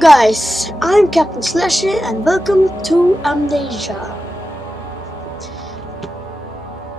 guys, I'm Captain Slashy and welcome to Amnesia.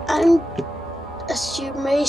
I'm, as you may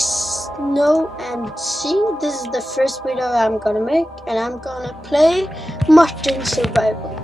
know and see, this is the first video I'm gonna make and I'm gonna play Martin Survival.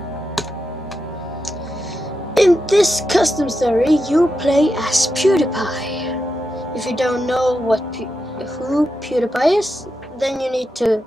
In this custom story, you play as PewDiePie. If you don't know what who PewDiePie is, then you need to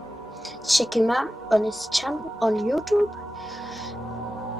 check him out on his channel on YouTube.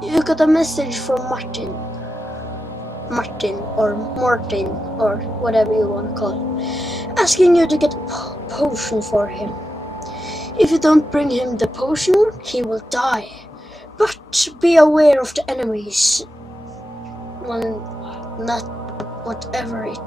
You got a message from Martin. Martin or Martin or whatever you want to call him, asking you to get a po potion for him. If you don't bring him the potion, he will die. But be aware of the enemies. When not whatever it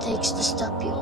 takes to stop you.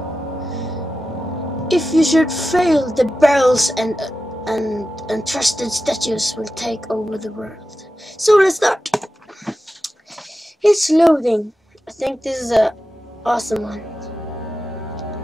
If you should fail, the barrels and uh, and entrusted statues will take over the world. So let's start. It's loading. I think this is a awesome one.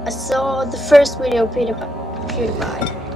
I saw the first video PewDiePie, PewDiePie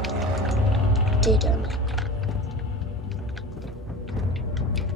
did um,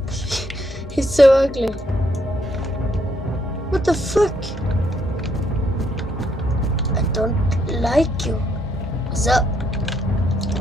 He's so ugly. What the fuck? I don't like you. What's up?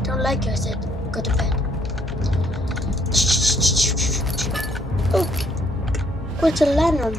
Don't like you, I said. Go to bed. Oh, what's a Lennon?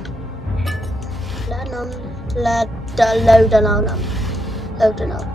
Lennon, lad, Lodanonum. Laudanum.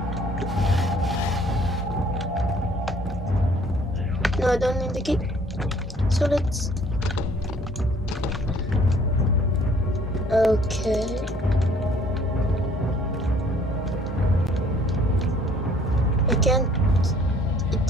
No, I don't need the key. So let's. Okay. I can't.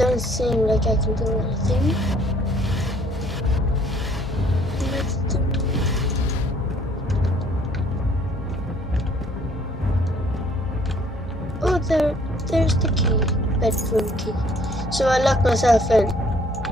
Doesn't seem like I can do anything. Oh, there, there's the key, bedroom key. So I locked myself in.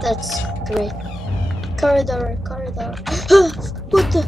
That's great. Corridor, corridor. what the?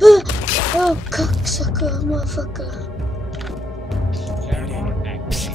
Oh, cocksucker, motherfucker.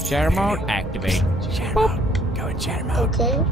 Share activate. Okay.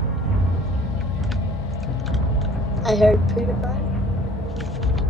I heard PewDiePie.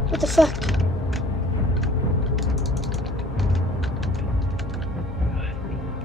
What the fuck?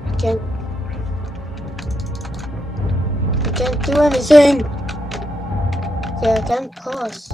I can't. I can't do anything. Yeah, I can't pause.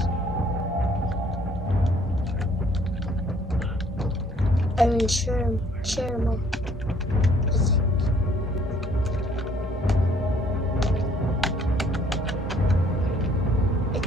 I'm in share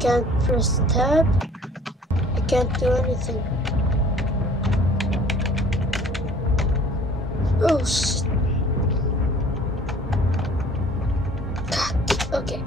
can't press tab. I can't do anything. Oh shit. God. Okay.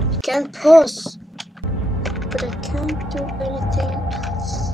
I can't pause. But I can't do anything else.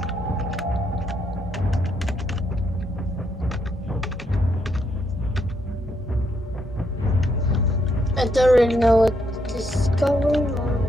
I don't really know what is going on.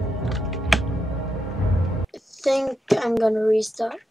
I think I'm gonna restart.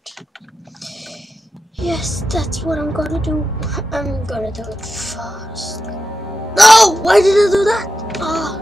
Yes, that's what I'm gonna do. I'm gonna do it fast. No! Why did I do that? Oh,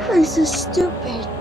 I'm so stupid.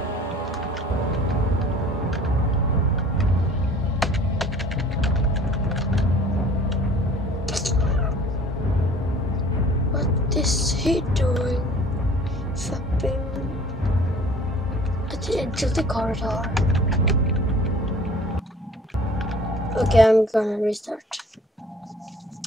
He doing? Something. at the edge of the corridor. Okay, I'm gonna restart.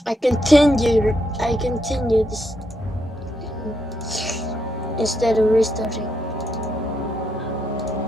I continue. I continue this instead of restarting.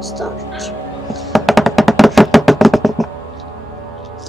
Start.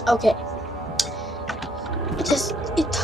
Okay. Has. It.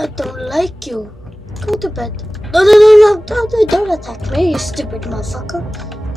I don't like you. Go to bed. No, no, no, no, don't, don't attack me, you stupid motherfucker.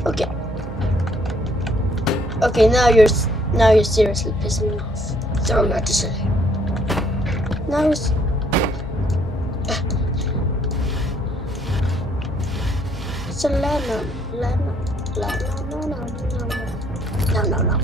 Okay. Okay, now you're now you're seriously pissing me off. I got to say. Now it's. It's a Lana. Lana. Lana. No, no, no, no. No, no, no.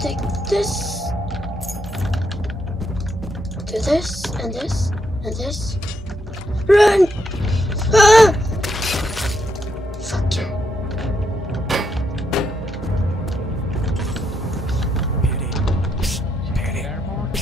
Take this. Do this and this and this. Run! Ah! Fuck you. Beauty. Beauty. Share mode.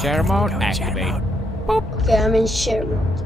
Share mode Go in share activate. mode. Okay, I'm in share mode.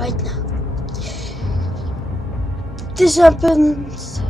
Right now. This happens.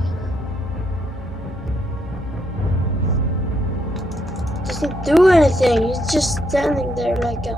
Doesn't do anything. He's just standing there like a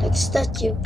like statue.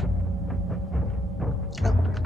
Awkward.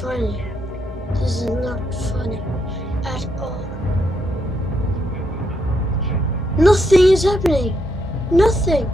Funny. This is not funny at all. Nothing is happening. Nothing.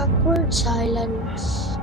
Awkward silence.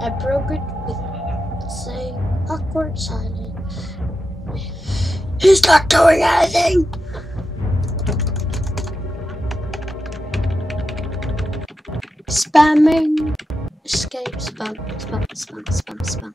I broke it with saying awkward silence. He's not doing anything. Spamming. Escape, spam, spam, spam, spam, spam.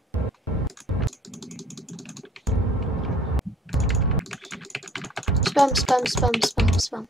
Spam, spam, spam, spam, spam.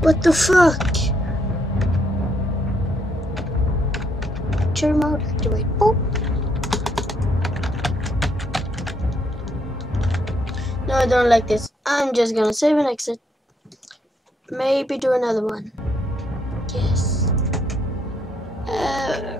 What the fuck? Turn mode activate. Boop. I don't like this. I'm just gonna save and exit. Maybe do another one. Yes. Uh,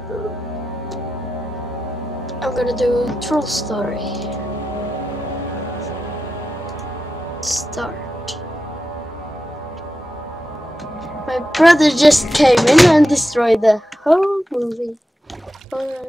I'm gonna do troll story. Start. My brother just came in and destroyed the whole movie. I'm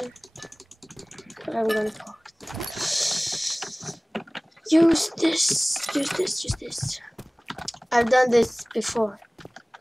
gonna pause. Use this. Use this. Use this. I've done this before.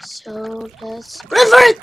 So let's run for it!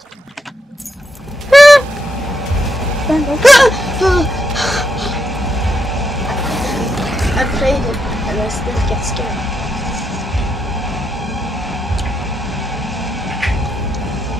I played it and I still get scared.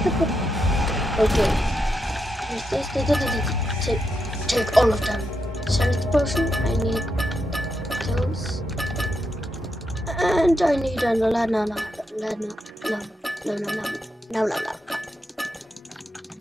okay. Take, take all of them. Sanity potion. I need those. And I need a la la la la la la la la la la la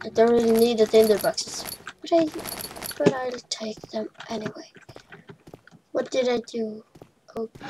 I don't really need the tinder boxes, but I but I'll take them anyway. What did I do? Okay.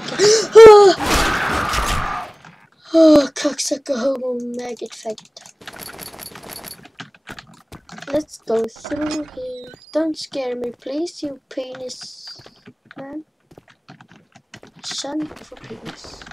oh, cocksucker homo maggot faggot. Let's go through here. Don't scare me, please, you penis man. Of a penis.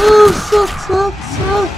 Oh oh oh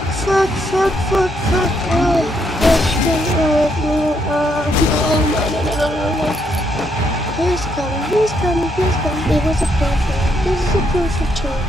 He's coming, he's coming, he's coming. It was a perfect. This is a perfect turn.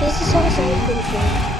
This is also a perfect.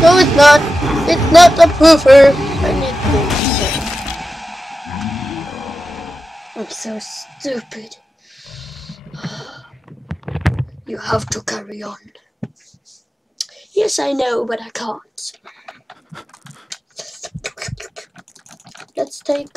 No, it's not. It's not a poofer. I need this. I'm so stupid. You have to carry on. Yes, I know, but I can't. Let's take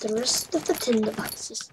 the rest of the tinder boxes.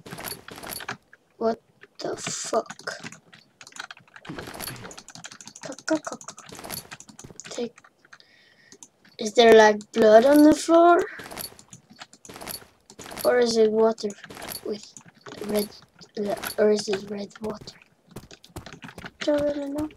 What the fuck? Is there like blood on the floor? Or is it water with red? Or is it red water? Don't really know.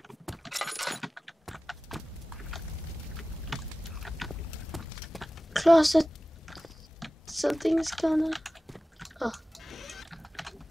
Closet. something's gonna. Oh,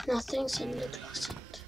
nothing's in the closet.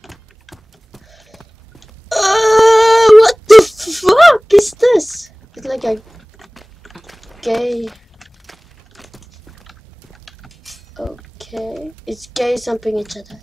Uh, what the fuck is this? It's like a gay. Okay, it's gay something each other.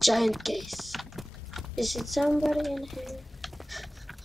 Giant gays. Is it somebody in here?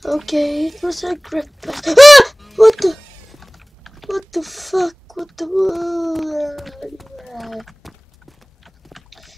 Okay, it was a great. Ah! What the? What the fuck? What the?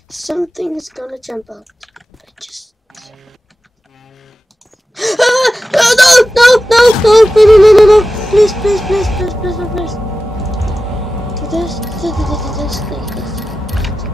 Something is gonna jump out. I just. Ah! No! No! No! No! No! No! No! No! Please! Please! Please! Please! Please! Please! Do this. Do this. Do this. Do this.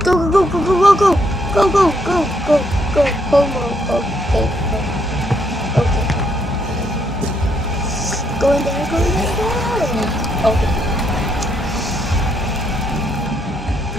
Go! Go! Go! Go! Go! Go! Go! Go! Go! Go! Go! Go! Okay. Go. Okay. Go in there, go in there, go in there. Okay.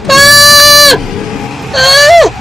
Ah! Ah!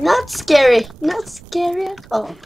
Not scary. Not scary at all.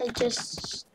I just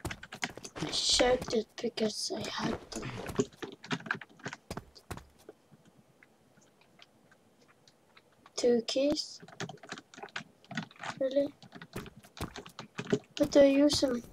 showed it because I had to. Two keys? Really? What do I use them?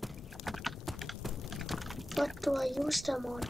What do I use them on?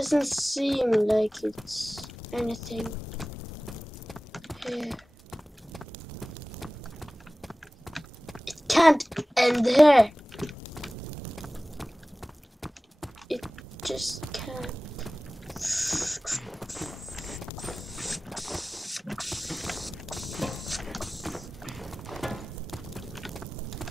Doesn't seem like it's anything here. It can't end here. It just can't.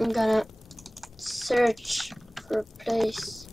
I'm gonna search place.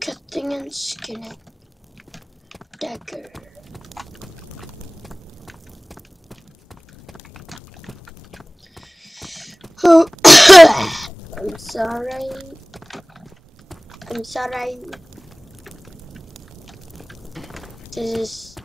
Cutting and skinning. Dagger. Oh, I'm sorry. I'm sorry. This is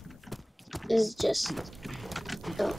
this is just no.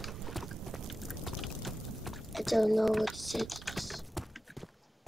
I don't know what to say.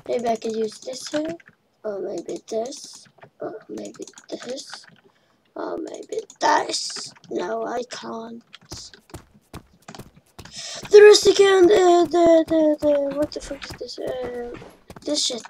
Maybe I could use this here, or maybe this, or maybe this, or maybe this. No, I can't. The rustic and uh, the, the, the, what the fuck is this? Uh, this shit.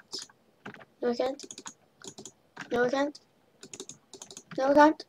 No, I can't. No, I can't. No, I can't.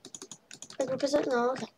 I can press it. No, I can't.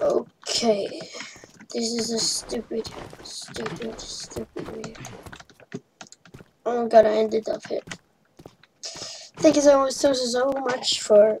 Okay. This is a stupid, stupid, stupid. I'm gonna end it off here. Thank you so much, so, so, much for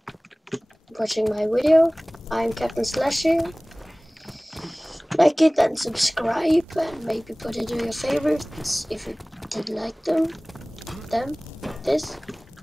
watching my video. I'm Captain Slashy. Like it and subscribe and maybe put it in your favorites if you did like them. Them. This.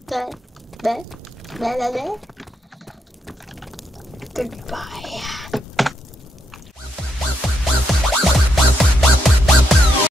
That. That. That. That. that. Goodbye.